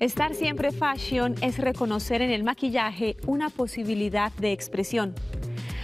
Estar siempre fashion es reconocer en el maquillaje una posibilidad de expresión.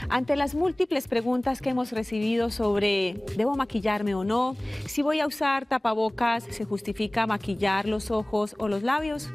Ante las múltiples preguntas que hemos recibido sobre ¿debo maquillarme o no? Si voy a usar tapabocas, ¿se justifica maquillar los ojos o los labios?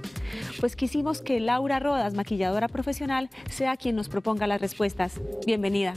Pues quisimos que Laura Rodas, maquilladora profesional, sea quien nos proponga las respuestas. Bienvenida.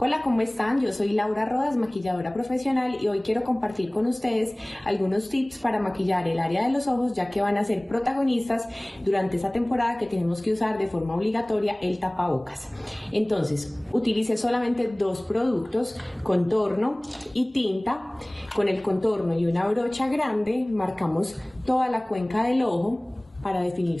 Hola, ¿cómo están? Yo soy Laura Rodas, maquilladora profesional y hoy quiero compartir con ustedes algunos tips para maquillar el área de los ojos ya que van a ser protagonistas durante esta temporada que tenemos que usar de forma obligatoria el tapabocas. Entonces, utilice solamente dos productos, contorno y tinta. Con el contorno y una brocha grande marcamos toda la cuenca del ojo para definir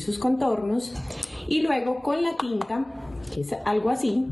sus contornos y luego con la tinta, que es algo así,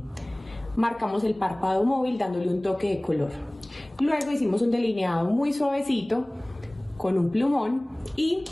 marcamos el párpado móvil dándole un toque de color. Luego hicimos un delineado muy suavecito con un plumón y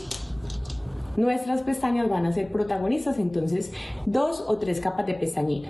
nuestras pestañas van a ser protagonistas, entonces dos o tres capas de pestañina.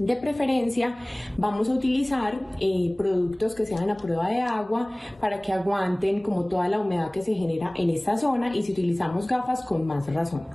De preferencia vamos a utilizar eh, productos que sean a prueba de agua para que aguanten como toda la humedad que se genera en esta zona y si utilizamos gafas con más razón.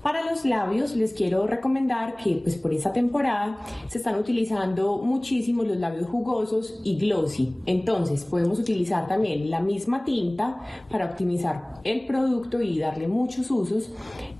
Para los labios les quiero recomendar que pues por esta temporada se están utilizando muchísimo los labios jugosos y glossy. Entonces podemos utilizar también la misma tinta para optimizar el producto y darle muchos usos.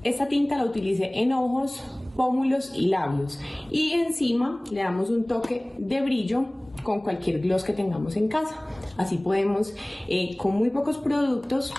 Esta tinta la utilice en ojos, pómulos y labios. Y encima le damos un toque de brillo con cualquier gloss que tengamos en casa. Así podemos, eh, con muy pocos productos,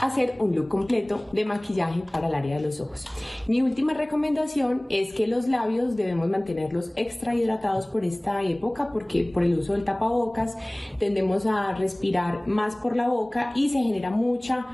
hacer un look completo de maquillaje para el área de los ojos. Mi última recomendación es que los labios debemos mantenerlos extra hidratados por esta época porque por el uso del tapabocas tendemos a respirar más por la boca y se genera mucha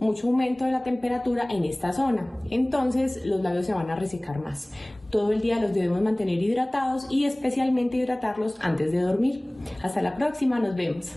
mucho aumento de la temperatura en esta zona. Entonces los labios se van a resecar más. Todo el día los debemos mantener hidratados y especialmente hidratarlos antes de dormir. Hasta la próxima, nos vemos.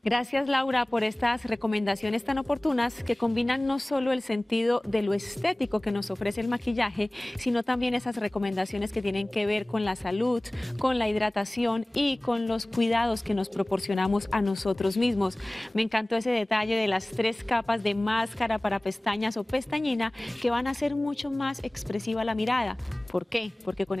Gracias Laura por estas recomendaciones tan oportunas que combinan no solo el sentido de lo estético que nos ofrece el maquillaje, sino también esas recomendaciones que tienen que ver con la salud, con la hidratación y con los cuidados que nos proporcionamos a nosotros mismos. Me encantó ese detalle de las tres capas de máscara para pestañas o pestañina que van a hacer mucho más expresiva la mirada. ¿Por qué? Porque con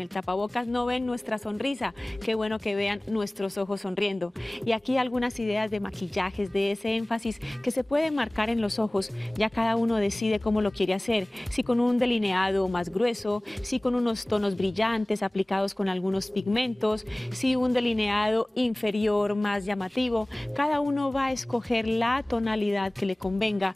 el tapabocas no ven nuestra sonrisa. Qué bueno que vean nuestros ojos sonriendo. Y aquí algunas ideas de maquillaje maquillajes, de ese énfasis que se puede marcar en los ojos. Ya cada uno decide cómo lo quiere hacer, si con un delineado más grueso, si con unos tonos brillantes aplicados con algunos pigmentos, si un delineado inferior más llamativo. Cada uno va a escoger la tonalidad que le convenga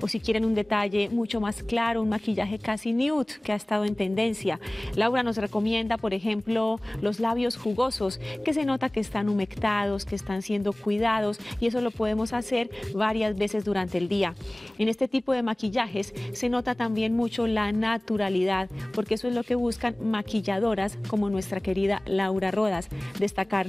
o si quieren un detalle mucho más claro, un maquillaje casi nude que ha estado en tendencia. Laura nos recomienda, por ejemplo, los labios jugosos, que se nota que están humectados, que están siendo cuidados y eso lo podemos hacer varias veces durante el día. En este tipo de maquillajes se nota también mucho la naturalidad, porque eso es lo que buscan maquilladoras como nuestra querida Laura Rodas, destacar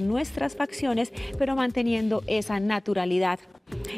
nuestras facciones, pero manteniendo esa naturalidad.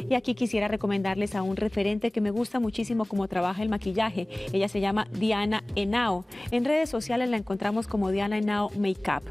Y aquí quisiera recomendarles a un referente que me gusta muchísimo cómo trabaja el maquillaje. Ella se llama Diana Enao. En redes sociales la encontramos como Diana Enao Makeup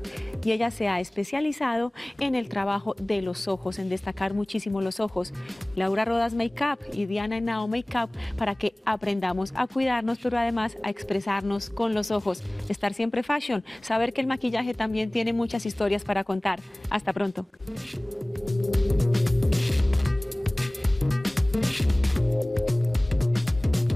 y ella se ha especializado en el trabajo de los ojos, en destacar muchísimo los ojos. Laura Rodas Makeup y Diana Enao Makeup para que aprendamos a cuidarnos, pero además a expresarnos con los ojos. Estar siempre fashion, saber que el maquillaje también tiene muchas historias para contar. Hasta pronto.